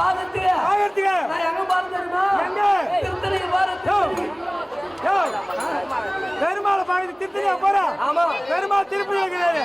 பாதத்துக்கு ஆயிரத்துக்கு நான் எங்க பாரு தெரியுமா எங்க? திருத்தணி. ஏய், பெருமாள் பாக்கி திருத்தணியா போறா? ஆமா. பெருமாள் திருப்பதி இருக்கிறாரு.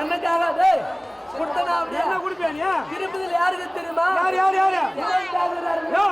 என்னக்காக? டேய் கொடுத்தனா என்ன குடிப்பியா திருப்பதியில யாருக்கு தெரியுமா? யார் யார் யாரு இளையராஜாரு. யோ.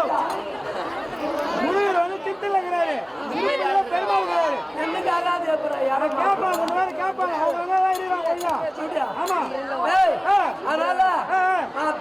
முருகர் வந்து திருத்தல இருக்கிறாரு திருப்பதியில பெருமாள் இருக்கிறாரு என்னக்காக அது எப்பறம் யாரும் கேட்பாங்க கொஞ்ச நேரம் கேட்பாங்க அவங்க எல்லாம் இருக்கிறாங்க ஐயா அப்படியா? ஆமா டேய், ஆ. அதனால ஆ, ஆ. நான்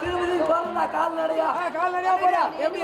திருப்பதிக்கு போறேன் நான் கால் நடையா ஆ, கால் நிறையா போறா எப்படி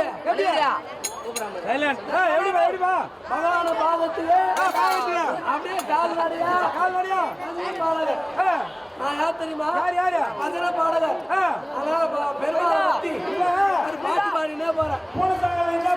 ஏய் எப்படிப்பா எப்படிப்பா ஆ, பாதத்துக்கு. அப்படியே கால் நடையா கால் நிறையா பஜனை பாடகர் நான் யார் தெரியுமா? யார் யாரு? பஜனை பாடகர் அதனால பெருமாளை இல்ல. பாட்டு பாடினே போறேன் மூணு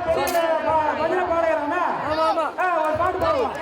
பெரிய பா- பஜனை பாடுகிறாங்க ஆமா ஆமா. ஒரு பாட்டு பாடுவோம்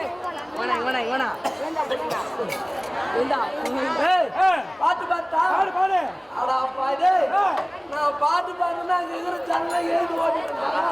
ஏய், ஏ, பாட்டு பாட்டா பாடு பாடு அடா அப்பா டேய் ஆ, நான் பாட்டு பாடுனா அங்க இருக்கிற ஜன்னல எழுதி ஓடிட்டா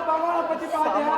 பகவானை பத்தி பாத்தியா?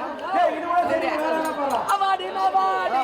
இது கூட சரி, வேற என்ன பாடுறா? அவாடி நவாடி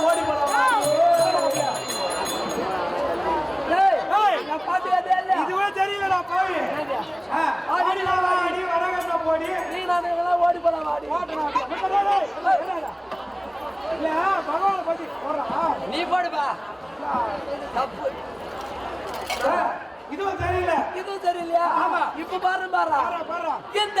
ஆமா. இப்ப பாரு பாரு. இந்த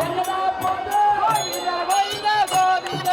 கோவிந்த கோவிந்த கோவிந்த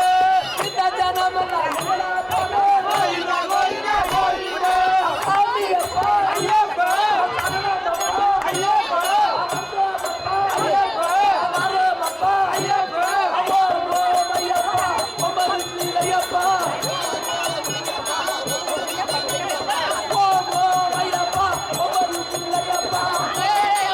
இந்த ஜனமெல்லாம் எங்கடா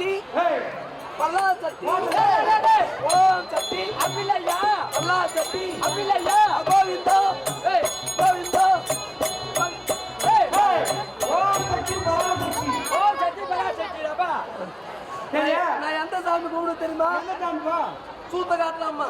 சக்தி. பல்லா சக்தி. ஓம் சக்தி. அபிலையா பல்லா சக்தி. அபிலையா கோவிந்தோ. கோவிந்தோ. ஓம் சக்தி பல்லா சக்தி. ஓம் சக்தி பல்லா சக்தி அப்பா சரியா? நான் எந்த சாமி கும்பிட தெரியுமா? எந்த சாமிப்பா? சூத்த காட்டலாமா.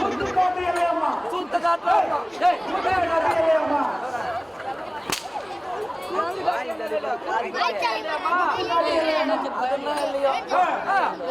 முத்துக்காட்டு இலையம்மா. சூத்த காட்டலாமா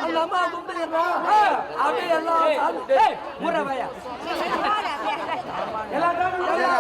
அந்த அம்மா கும்பிட்டுக்கிறோம் அப்படியே எல்லாம்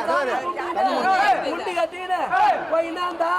சாமியும் முட்டி கட்டிக்கினு போய் என்னந்தா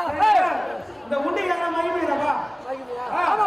இந்த உண்டிக்கான மகிமைதாப்பா ஆமா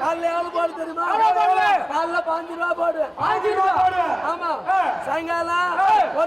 காலைல எவ்வளவு போடு தெரியுமா எவ்வளவு போடு? காலைல பாஞ்சு ரூபா போடு பாஞ்சு ரூபா போடு. ஆமா ஏய். சாயங்காலம்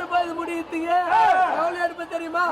பைது முடியுத்துங்க ஏய். எவ்வளவு எடுப்பு தெரியுமா?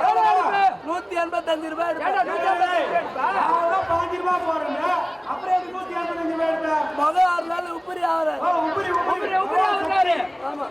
நூத்தி எண்பத்தஞ்சு ரூபாய் ஏண்டா, எடுப்பேன் நூத்தி ஐம்பது நான்லாம் பாஞ்சு ரூபா போடுறேன். அப்புறம் எதுக்கு நூத்தி ஐம்பத்தஞ்சு ரூபா எடுப்ப? மொதல் ஆறு நாள் உப்பரி ஆகுற ஓ, உப்பிரி, உப்பிரி, உப்பிரி ஆகுறாரு. ஆமா.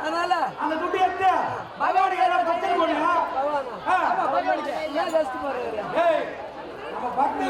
அதனால அந்த துட்டு எடுத்து பகவானுக்கு ஏதாவது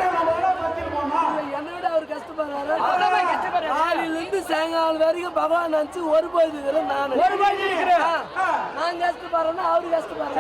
நம்ம விட பக்தியில் போனா என்னை விட அவர் கஷ்டப்படுறாரு காலையில இருந்து சாயங்காலம் வரைக்கும் பகவான் நினைச்சு ஒரு போது நான். ஒரு இருக்கிறேன். நான் கஷ்டப்படுறேன்னா அவரு கஷ்டப்படுறேன்?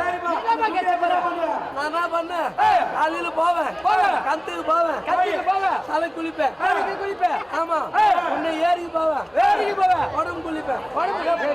நான் என்ன பண்ணேன். காலையில போவேன். கத்திக்கு போவேன். தலை குளிப்பேன். குளிப்பேன். ஆமா. உன்னை ஏரிக்கு போவேன். ஏரிக்கு போவேன். உடம்பு குளிப்பேன். போய் உடம்பு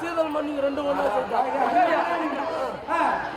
சீதல் மண்ணிக்கு ரெண்டு சொல்லிட்டான் ஆ,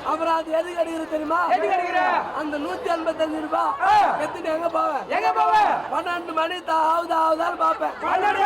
அப்புறம் அது எதுக்கு அடிக்கிறது தெரியுமா எதுக்கு அடிக்கிற? அந்த நூத்தி எண்பத்தஞ்சு ரூபாய் ஆ. எடுத்துட்டு எங்க போவேன் எங்க போவேன்? பன்னெண்டு மணி தான் ஆகுது ஆகுதான்னு பாப்பேன் பன்னெண்டு?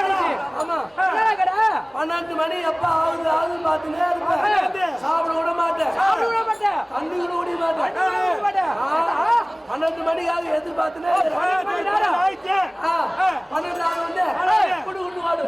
ஆமா. பன்னெண்டு மணி எப்ப ஆகுது ஆகுதுன்னு பார்த்துட்டே. இருப்பேன் சாப்பிட விட மாட்டேன் சாப்பிட விட மாட்டேன். தண்ணி கூட குடிக்க மாட்டேன். பன்னெண்டு மணிக்காக எதிர்பார்த்துனே பன்னெண்டு மணி நேரம் ஆயிடுச்சு. ஆ. பன்னெண்டு ஆறு வந்து ஆ. குடு குடு வாடு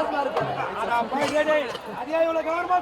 ஓடுங்க, ஓடுங்க. ரெண்டு பால் இருக்குது. ஆ. பாஸ்மா இருக்கு. அதே இவ்வளவு கவனமா.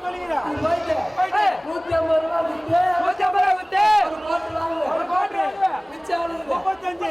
நூத்தி ஐம்பது ரூபாய் விட்டு நூத்தி ஐம்பது ரூபா வித்து. ஒரு கோட்டு வாங்கு. ஒரு கோட்டு வாங்கு. மிச்சம் எவ்வளவு? முப்பத்தஞ்சு.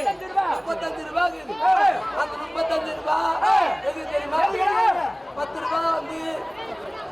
முப்பத்தஞ்சு ரூபாய் இருக்குது. ஏய். அந்த முப்பத்தஞ்சு ரூபாய் ஏய். எதுக்கு தெரியுமா எதுக்கு? பத்து ரூபாய் வந்து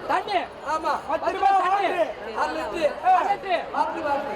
தண்ணி. ஆமா பத்து ரூபா வாட்டு. அரை லிட்டரு. ஏய். அரை லிட்டரு.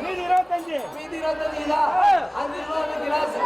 மீதி இருபத்தஞ்சு. மீதி இருபத்தஞ்சு? ஏய். அஞ்சு ரூபாய் கிளாஸ்.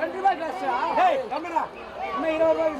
ரெண்டு ரூபாய் கிளாஸா? டேய், கம்முடா. வந்து?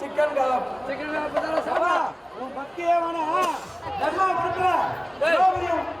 Chicken kebab. சிக்கன் சாப்பிடா? உன் பக்தியே வேணாம். தர்மா கொடுக்குற.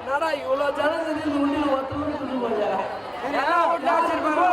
என்னடா இவ்வளவு ஜனம் செஞ்சு உண்டியில ஒருத்தவங்க துணி போடுறா? என்ன விட்டு வச்சிருப்பாரு?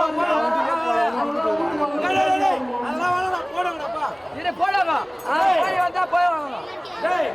டேய்,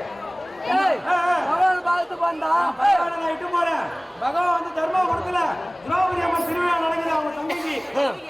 ஏய், பண்ணா பகவானை நான் இட்டு போறேன். பகவான் வந்து தர்மா கொடுக்கல. திரௌபதி அம்மன் திருவிழா நடக்குது அவங்க தம்பிக்கு.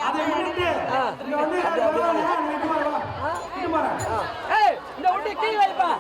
அதை விட்டுட்டு இங்க வந்து பகவானை நான் இட்டு போறேன். வா. இட்டு போறேன்.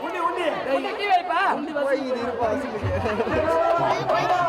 உண்டி, உண்டி. உண்டி வச்சு நல்லா,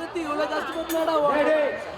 பார்த்து இவ்வளவு கஷ்டப்பட்டுனாடா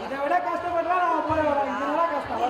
இதை விட கஷ்டப்பட்டா நான் போய் வரேன். இதை விட கஷ்டம்.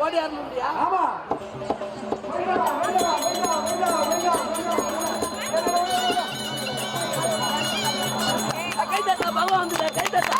ஓடி முடியா ஆமா வேண்டா, வேண்டா, வேண்டா, வேண்டா, வேண்டா, வேண்டா. கை தட்டா பகவான் வந்துடா கை தட்டா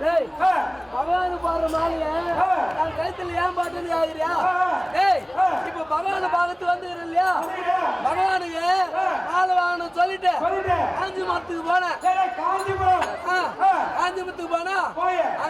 டேய் பகவான் பாடுற மாதிரியே. நான் கழுத்துல ஏன் பாட்டுன்னு ஆகுறியா டேய் இப்ப பகவான பார்த்து வந்து இல்லையா பகவானுக்கு ஆள் வாங்கணும் சொல்லிட்டு காஞ்சி மரத்துக்கு போனேன். ஆ, காஞ்சி மரத்துக்கு போனா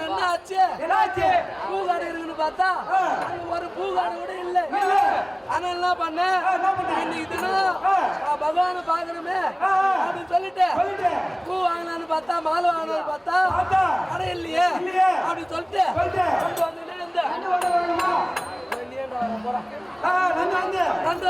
போய். அங்க என்ன ஆச்சு என்னாச்சு? பூகாடு இருக்குன்னு பார்த்தா ஒரு பூகாடு கூட இல்ல. இல்ல. ஆனா என்ன பண்ண? இன்னைக்கு தினம் பகவானை. அப்படின்னு சொல்லிட்டு பூ வாங்கலாம்னு பார்த்தா மாலை வாங்கலாம்னு பார்த்தா கடை இல்லையே. இல்லையே. அப்படி சொல்லிட்டு. கொண்டு வந்துட்டே இருந்தேன். வெளியேண்டா வர போறேன். கொண்டு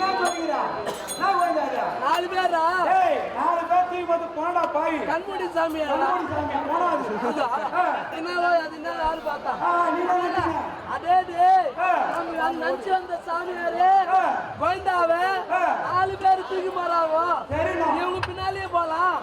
வந்துட்டே இருந்தனா ஆ, ஆ. நாலு பேரு? ஆமா கோயந்தா தூக்கிமனா கோயந்தா கோயந்தா நாலு பேரா கண்மூடி சாமி என்னவோ அது. என்ன யாரு பார்த்தா? அதே டேய், நம்ம அங்க நினைச்சு வந்த சாமியாரு. கோயந்தாவை. நாலு பேர் தூக்கி போறாவோ. இவங்க பின்னாலேயே போலாம்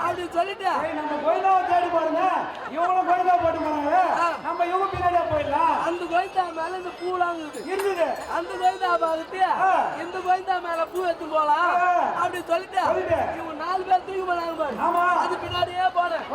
அப்படி சொல்லிட்டு நம்ம கோயிலாவை தேடி பாருங்க இவங்களும் கோயிலா போட்டு போறாங்க. நம்ம இவங்க பின்னாடியே போயிடலாம் அந்த கோயந்தா மேல இந்த பூலாங்குது இருந்தது அந்த கோயந்தா பார்த்துட்டு. இந்த கோயந்தா மேல பூ எடுத்து போலாம் ஆ. அப்படி சொல்லிட்டு. இவங்க நாலு பேர் தூக்கி பாரு ஆமா. அது பின்னாடியே போனேன்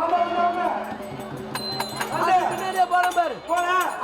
பின்னாடியே போனேன் பாரு.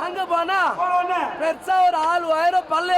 அங்க போனா பெருசா ஒரு ஆள் உயரம் பல்ல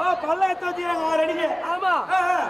ஆ, பல்ல எடுத்து வச்சுக்கிறாங்க ஆமா.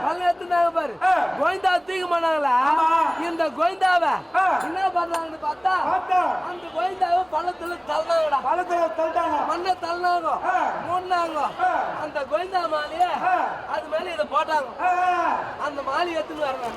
பல்ல எடுத்துருந்தாங்க பாரு. ஆ. கோயந்தா தூக்கி ஆமா. இந்த கோயந்தாவை ஆ. என்ன பண்றாங்கன்னு பார்த்தா அந்த கோயந்தாவை பள்ளத்துல தள்ளாங்கடா பழத்துல தள்ளிட்டாங்க. மண்ணை தள்ளினாங்க. ஆ. மூடினாங்க. அந்த கோயந்தா மாலைய. அது மேல இதை போட்டாங்க. அந்த மாலை எடுத்துன்னு வரணும்.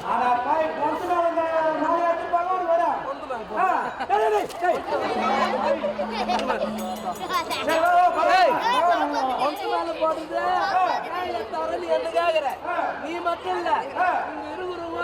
நீ மட்டும் இல்ல இருக்கிறவங்க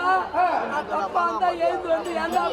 தப்பா இருந்தா எழுந்து வந்து என்ன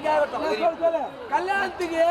கேட்கட்டும் கல்யாணத்துக்கு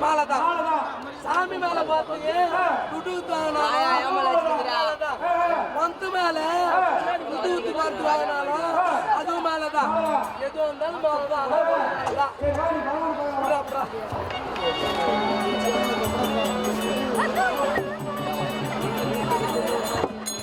மாலை தான் சாமி மேல பார்த்துங்க துட்டு ஊத்து வாங்கினாலும் மந்து மேல துட்டு ஊத்து பார்த்து வாங்கினாலும் அதுவும் மேலதான் எது வந்தாலும் அதான்.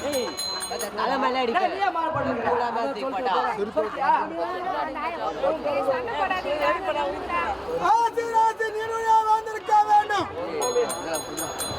சரி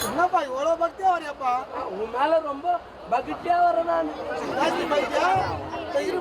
என்னப்பா இவ்வளவு பக்தியா வரையப்பா உன் மேல ரொம்ப பகிட்டியா வரேன் நான். பைத்தியா இரு